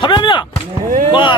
화면이야. 와.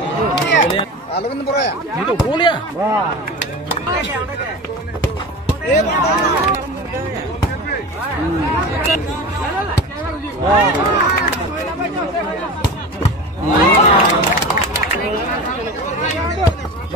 अलग बोला ये तो बोलिया वाह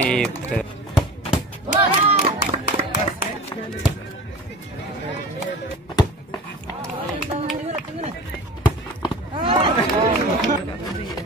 Eita. Ah!